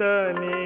భక్తని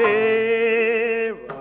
దేవా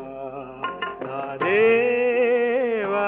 నా దేవా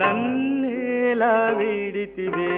నన్నేలా విడితివే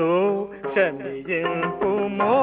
కరుణతో క్షమింపుమో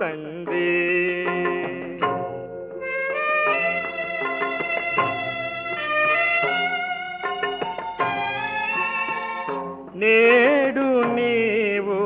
తండ్రి. నేడు నీవు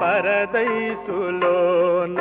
పరదైసులోన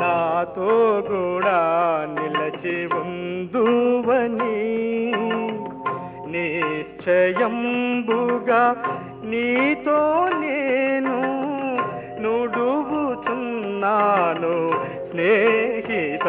నాతో కూడా నిలచి ఉందువని. నిశ్చయంబుగా నీతో స్నేహిత.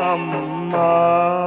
అమ్మా.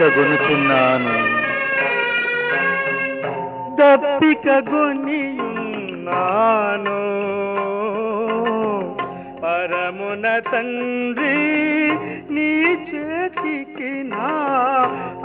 దప్పిక గొనుచున్నాను దప్పిక గొనియున్నాను పరమున తండ్రి నీ చేతికి నా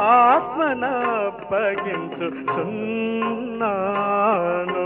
ఆత్మనప్పగించుచున్నాను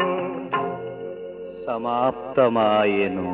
సమాప్తమాయెను.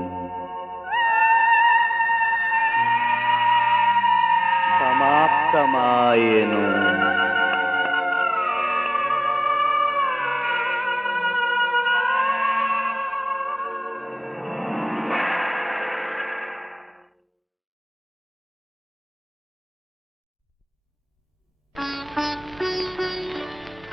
సమాప్తమాయెను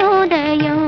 కలిగినది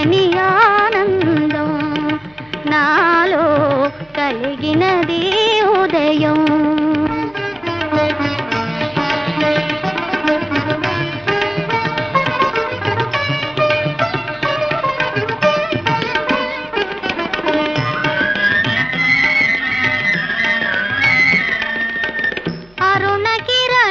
తెలియని ఆనందం నాలో కలిగినదే.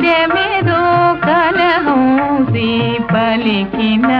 సందేశమేదో కలహంసి పలికిన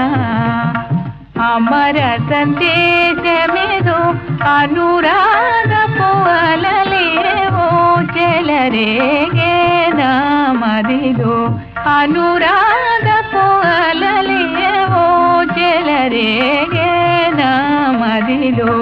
అమర సందేశమేదో అనురాగ పోలలేవో చెలరేగే నామదిలో అనురాగ పోలలేవో చెలరేగే నామదిలో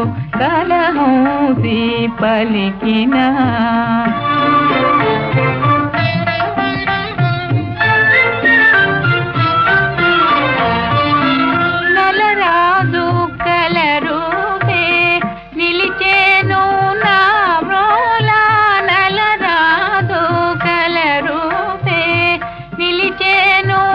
కలహంసి పలికిన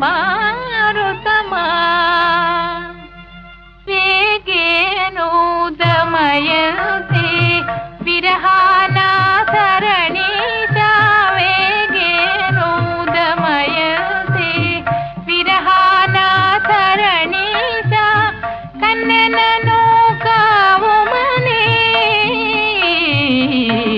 满。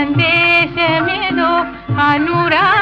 అమర సందేశమేదో అనురాగ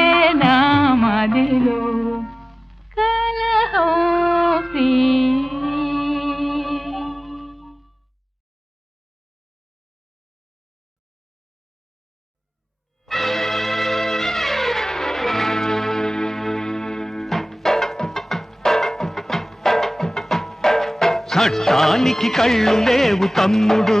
న్యాయానికి కళ్ళు లేవు తమ్ముడు.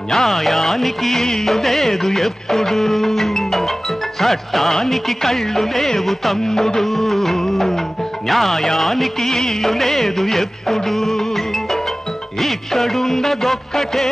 న్యాయానికి ఇల్లు లేదు ఎప్పుడు. చట్టానికి కళ్ళు లేవు తమ్ముడు. న్యాయానికి ఇల్లు లేదు ఎప్పుడు. ఇక్కడున్నదొక్కటే.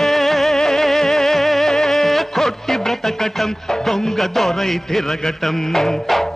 కొట్టి బ్రతకటం దొంగ దొరై తిరగటం.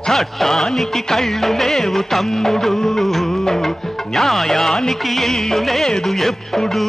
చట్టానికి కళ్ళు లేవు తమ్ముడు. న్యాయానికి ఇల్లు లేదు ఎప్పుడు.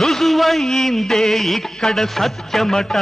రుజువైందే ఇక్కడ సత్యమట.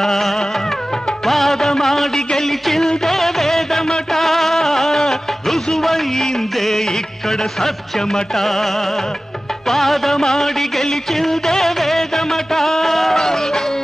వాదమాడి గెలిచిందే ఇక్కడ సత్యమట. పాదమాడి గెలిచిందే వేదమట.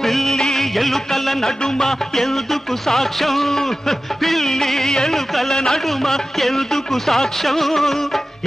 పిల్లి ఎలుకల నడుమ ఎందుకు సాక్ష్యం? పిల్లి ఎలుకల నడుమ ఎందుకు సాక్ష్యం?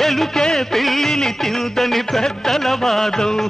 ఎలుకే పిల్లిని తిందని పెద్దల వాదం.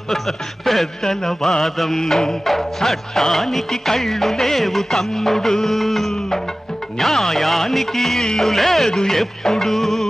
పెద్దల వాదం. చట్టానికి కళ్ళు లేవు తమ్ముడు. న్యాయానికి ఇల్లు లేదు ఎప్పుడు.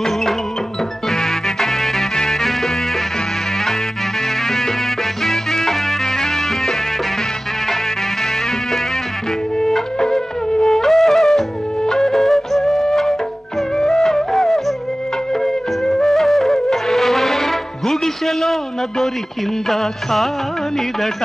మేడలోన దొరికిందా సానిదట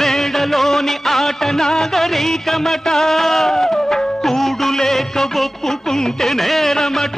మేడలోని ఆట నాగరికమట? కూడు లేక ఒప్పుకుంటే నేరమట?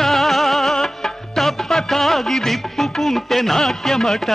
తప్ప తాగి విప్పుకుంటే నాట్యమట?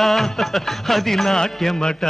అది నాట్యమట.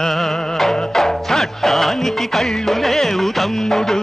చట్టానికి కళ్ళు లేవు తమ్ముడు.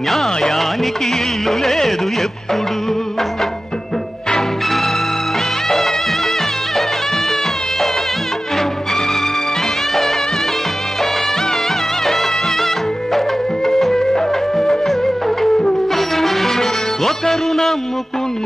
న్యాయానికి ఇల్లు లేదు ఎప్పుడు.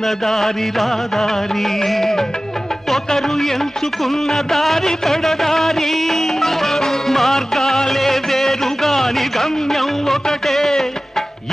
నమ్ముకున్న దారి రాదారి. ఒకరు ఎంచుకున్న దారి పెడదారి. మార్గాలే వేరుగాని గమ్యం ఒకటే.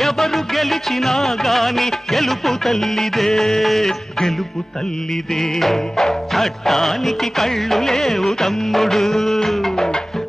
ఎవరు గెలిచినా గాని గెలుపు తల్లిదే గెలుపు తల్లిదే. చట్టానికి కళ్ళు లేవు తమ్ముడు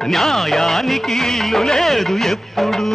న్యాయానికి ఇల్లు లేదు ఎప్పుడు.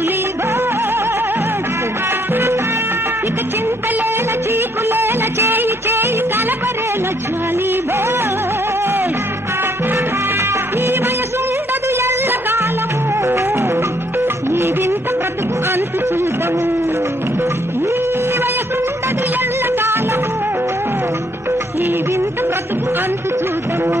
ఈ బ్రతుకు అంతు చూద్దాము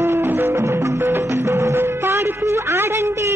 పాడుతూ ఆడండి.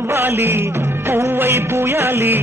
నవ్వాలి పువ్వై పూయాలి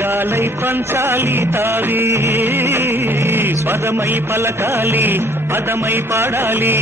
గాలై పంచాలి తావి. స్వదమై పలకాలి పదమై పాడాలి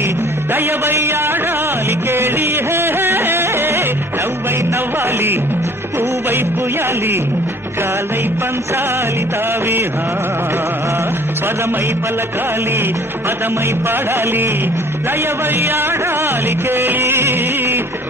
దయవై ఆడాలి కేళి హే నవ్వై నవ్వాలి పువ్వై పూయాలి గాలై పంచాలి తావి. హా. పలకాలి పదమై పాడాలి దయవై ఆడాలి కేళి.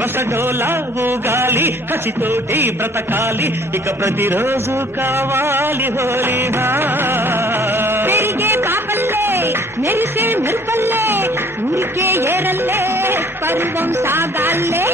రసడోలా ఊగాలి కసితోటి బ్రతకాలి ఇక ప్రతిరోజు కావాలి హోలీనా పెరిగే పాపల్లే మెరిసే మెరుపల్లే ఊరికే ఏరల్లే పరువం సాగాల్లే.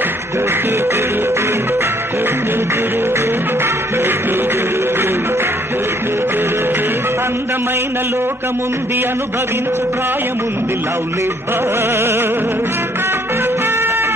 అందమైన లోకముంది అనుభవించు ప్రాయముంది లవ్లీ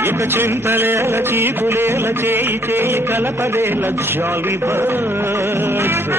ఇక చింతలేల చీకులేల చేయి చేయి కలపలేల జాలీ బర్డ్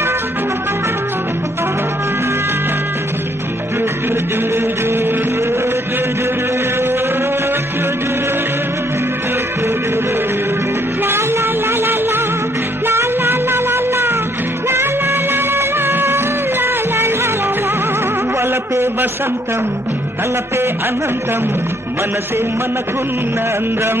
వసంతం తలపే అనంతం మనసే మనకున్న అందం.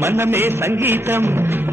మనమే సంగీతం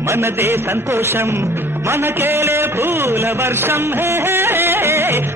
మనదే సంతోషం మనకేలే పూల వర్షం. హే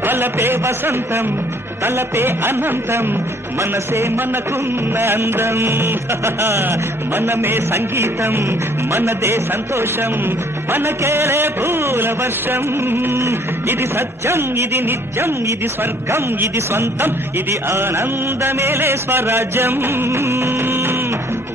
వలపే వసంతం. తలపే అనంతం మనసే మనకున్న అందం. మనమే సంగీతం మనదే సంతోషం మనకేలే పూల వర్షం. ఇది సత్యం ఇది నిత్యం ఇది స్వర్గం ఇది స్వంతం ఇది ఆనందమేలే స్వరాజ్యం.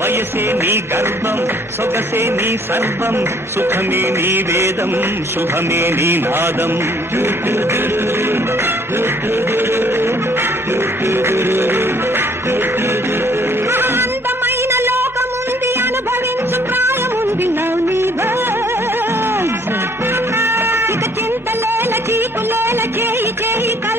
వయసే నీ గర్వం సొగసే నీ సర్వం సుఖమే నీ వేదం శుభమే నీ నాదం. Thank you.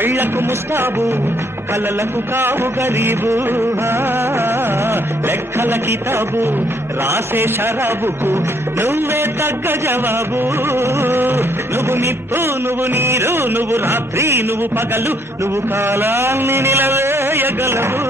కళ్ళకు ముస్తాబు కలలకు కావు గరీబు. లెక్కలకి లెక్కల కితాబు రాసే షరాబుకు నువ్వే తగ్గ జవాబు. నువ్వు నిప్పు నువ్వు నీరు నువ్వు రాత్రి నువ్వు పగలు నువ్వు కాలాన్ని నిలవేయగలవు.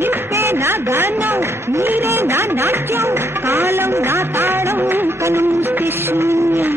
నిప్పే నా గానం నీరే నా నాట్యం కాలం నా తాళం కను మూస్తే శూన్యం.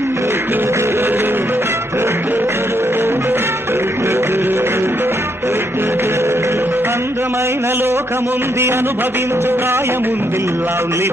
అందమైన లోకముంది అనుభవించు ప్రాయముంది లవ్లీ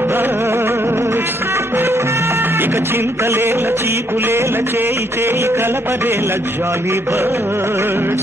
ఇక చింతలేల చీకులేల చేయి చేయి కలపదేల జాలీ బర్డ్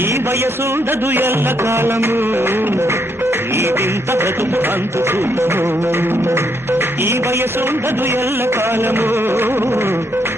ఈ వయసుండదు ఎల్ల కాలము ఈ వింత బ్రతుకు అంతు చూడము ఈ వయసుండదు ఎల్ల కాలము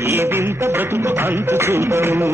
ఈ వింత బ్రతుకు అంతు చూడము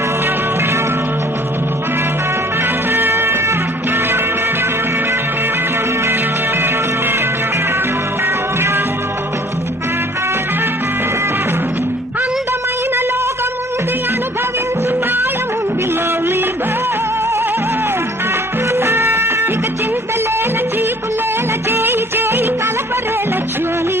ఇక చింతలేల చీకులేల చేయి చేయి కలపరేల జాలి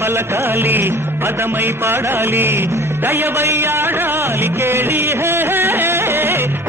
పలకాలి పదమై పాడాలి దయవై ఆడాలి కేళి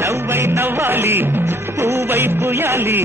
నవ్వై నవ్వాలి పువ్వై పుయాలి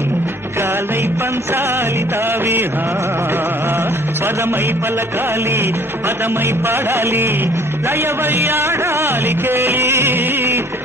కాలై పంచాలి తావి పదమై పలకాలి పదమై పాడాలి దయవై ఆడాలి కేళి.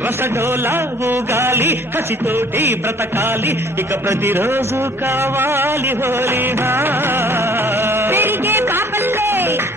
రసడోలా ఊగాలి కసితోటి బ్రతకాలి ఇక ప్రతిరోజు కావాలి హోలీనా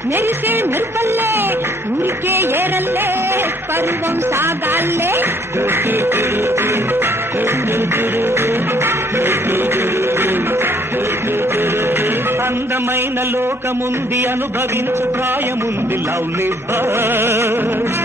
మెరిసే మెరుపల్లే ఊరికే ఏరల్లే పర్వం సాగాల్లే. అందమైన లోకముంది అనుభవించు ప్రాయముంది లవ్ బర్డ్స్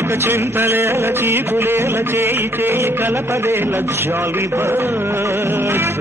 ఇక చింతలేల చీకులేల చేయి చేయి కలపలేల జాలీ బర్డ్స్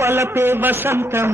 తలపే వసంతం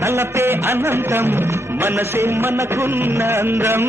తలపే అనంతం మనసే మనకున్న అందం.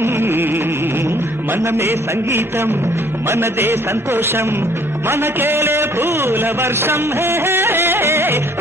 మనమే సంగీతం మనదే సంతోషం మనకేలే పూల వర్షం. హే.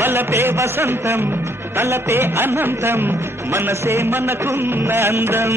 తలపే వసంతం తలపే అనంతం మనసే మనకున్న అందం.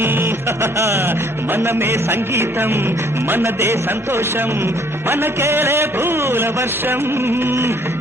మనమే సంగీతం మనదే సంతోషం మనకేలే పూల వర్షం.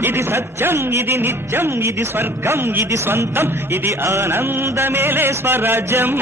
ఇది సత్యం ఇది నిత్యం ఇది స్వర్గం ఇది స్వంతం ఇది ఆనందమేలే స్వరాజ్యం.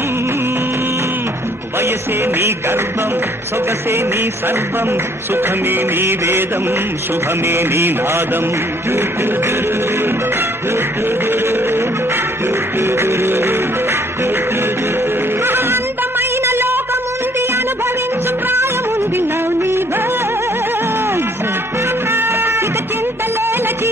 వయసే నీ గర్భం సొగసే నీ సర్వం సుఖమే నీ వేదం శుభమే నీ నాదం.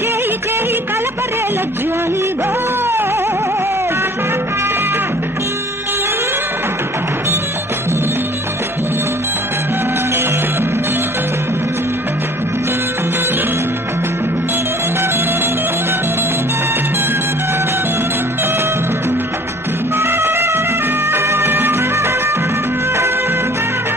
చేయి చేయి కలపరేల జాలీ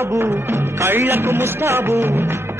బాబు కళ్ళకు ముస్తాబు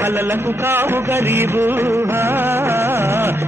కలలకు కావు గరీబు. ఆ,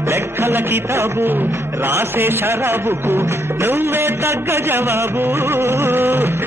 లెక్కల కితాబు రాసే షరాబుకు నువ్వే తగ్గ జవాబు.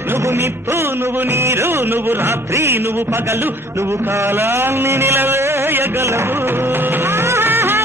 నువ్వు నిప్పు నువ్వు నీరు నువ్వు రాత్రి నువ్వు పగలు నువ్వు కాలాన్ని నిలవేయగలవు. ఆహా,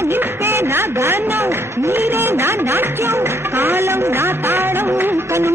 నా గానం నీరే నా నాట్యం కాలం నా తాళం కను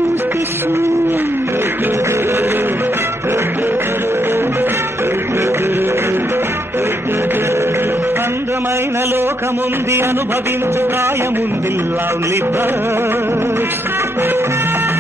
పరలోకముంది లోకముంది అనుభవించు గాయముంది లవ్లీ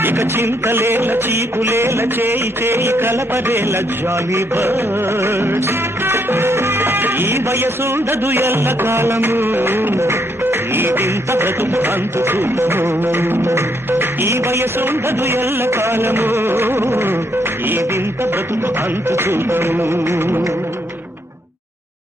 ఇక చింతలేల చీకులేల చేయి చేయి కలపరేల జాలీ ఈ వయసుండదు ఎల్ల కాలము. ఈ బ్రతుకు అంతు ఈ వయసుండదు ఎల్ల కాలము. ఈ బ్రతుకు అంతు చూడము